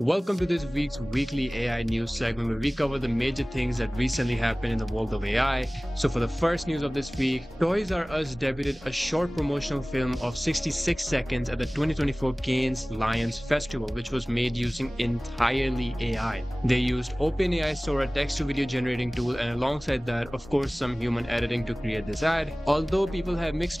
Welcome to this week's weekly AI news segment where we cover the major things that recently happened in the world of AI. So, for the first news of this week, Toys R Us debuted a short promotional film of 66 seconds at the 2024 Cannes Lions Festival, which was made using entirely AI. They used OpenAI Sora text to video generating tool, and alongside that, of course, some human editing to create this ad. Although people have mixed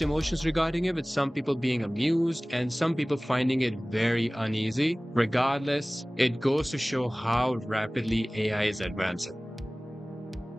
emotions regarding it, with some people being amused and some people finding it very uneasy, regardless, it goes to show how rapidly AI is advancing.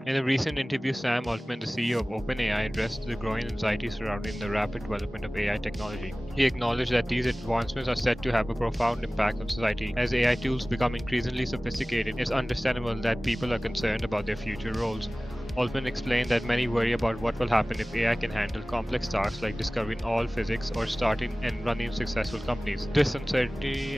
In a recent interview, Sam Altman, the CEO of OpenAI, addressed the growing anxiety surrounding the rapid development of AI technology. He acknowledged that these advancements are set to have a profound impact on society. As AI tools become increasingly sophisticated, it's understandable that people are concerned about their future roles. Altman explained that many worry about what will happen if AI can handle complex tasks like discovering all physics or starting and running successful companies. This uncertainty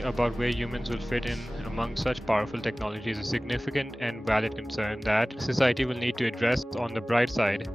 about where humans will fit in among such powerful technologies is a significant and valid concern that society will need to address on the bright side.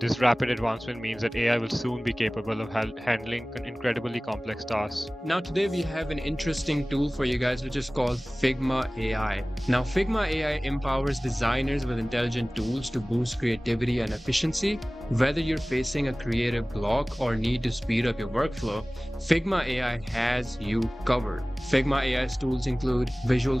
This rapid advancement means that AI will soon be capable of ha- handling incredibly complex tasks. Now, today we have an interesting tool for you guys, which is called Figma AI. Now, Figma AI empowers designers with intelligent tools to boost creativity and efficiency. Whether you're facing a creative block or need to speed up your workflow, Figma AI has you covered. Figma AI's tools include visual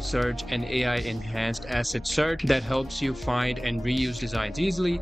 search and AI enhanced asset search that helps you find and reuse designs easily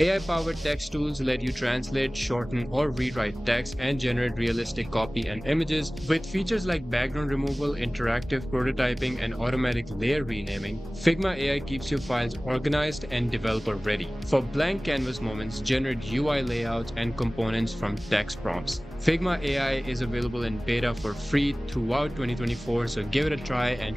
AI-powered text tools let you translate, shorten, or rewrite text and generate realistic copy and images. With features like background removal, interactive prototyping, and automatic layer renaming, Figma AI keeps your files organized and developer-ready. For blank canvas moments, generate UI layouts and components from text prompts. Figma AI is available in beta for free throughout 2024, so give it a try and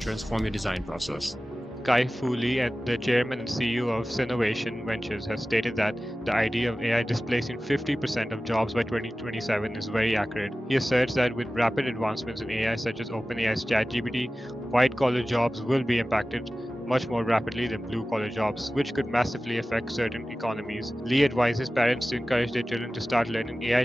transform your design process. Kai Lee, the chairman and CEO of Sinovation Ventures, has stated that the idea of AI displacing 50% of jobs by 2027 is very accurate. He asserts that with rapid advancements in AI such as OpenAI's ChatGPT, white collar jobs will be impacted much more rapidly than blue collar jobs, which could massively affect certain economies. Lee advises parents to encourage their children to start learning AI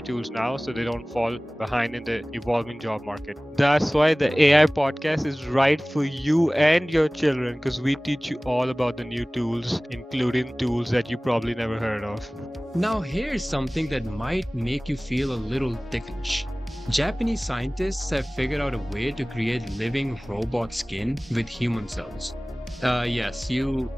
tools now so they don't fall behind in the evolving job market. That's why the AI podcast is right for you and your children because we teach you all about the new tools, including tools that you probably never heard of. Now, here's something that might make you feel a little ticklish. Japanese scientists have figured out a way to create living robot skin with human cells. Uh, yes, you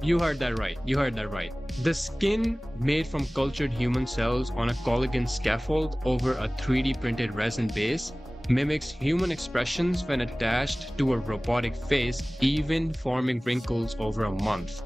you heard that right. You heard that right. The skin made from cultured human cells on a collagen scaffold over a 3D printed resin base mimics human expressions when attached to a robotic face, even forming wrinkles over a month.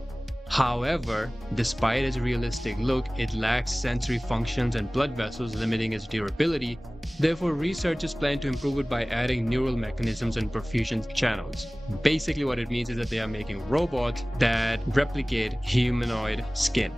However, despite its realistic look, it lacks sensory functions and blood vessels, limiting its durability. Therefore, researchers plan to improve it by adding neural mechanisms and perfusion channels. Basically, what it means is that they are making robots that replicate humanoid skin.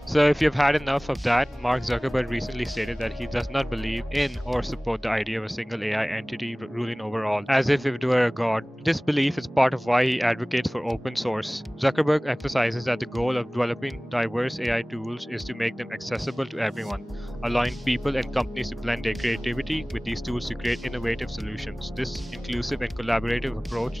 So, if you've had enough of that, Mark Zuckerberg recently stated that he does not believe in or support the idea of a single AI entity ruling over all, as if it were a god. This belief is part of why he advocates for open source. Zuckerberg emphasizes that the goal of developing diverse AI tools is to make them accessible to everyone, allowing people and companies to blend their creativity with these tools to create innovative solutions. This inclusive and collaborative approach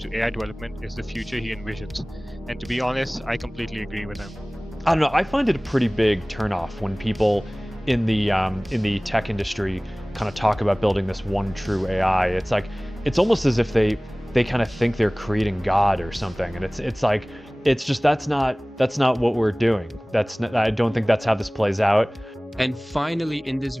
to AI development is the future he envisions. And to be honest, I completely agree with him. I don't know. I find it a pretty big turnoff when people in the um, in the tech industry kind of talk about building this one true AI. It's like it's almost as if they they kind of think they're creating God or something, and it's it's like it's just that's not that's not what we're doing. That's not, I don't think that's how this plays out. And finally, in this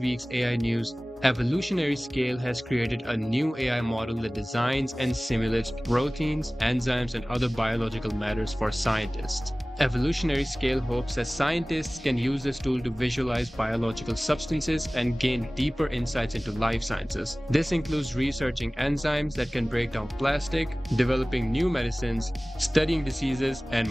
week's AI news, Evolutionary Scale has created a new AI model that designs and simulates proteins, enzymes, and other biological matters for scientists. Evolutionary Scale hopes that scientists can use this tool to visualize biological substances and gain deeper insights into life sciences. This includes researching enzymes that can break down plastic, developing new medicines, studying diseases, and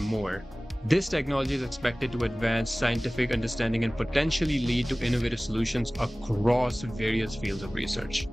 more. This technology is expected to advance scientific understanding and potentially lead to innovative solutions across various fields of research.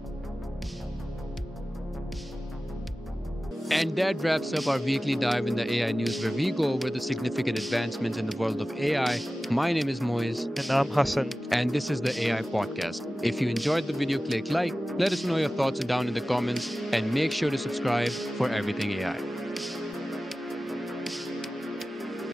And that wraps up our weekly dive in the AI news where we go over the significant advancements in the world of AI. My name is Moiz. And I'm Hassan. And this is the AI Podcast. If you enjoyed the video, click like, let us know your thoughts down in the comments, and make sure to subscribe for everything AI.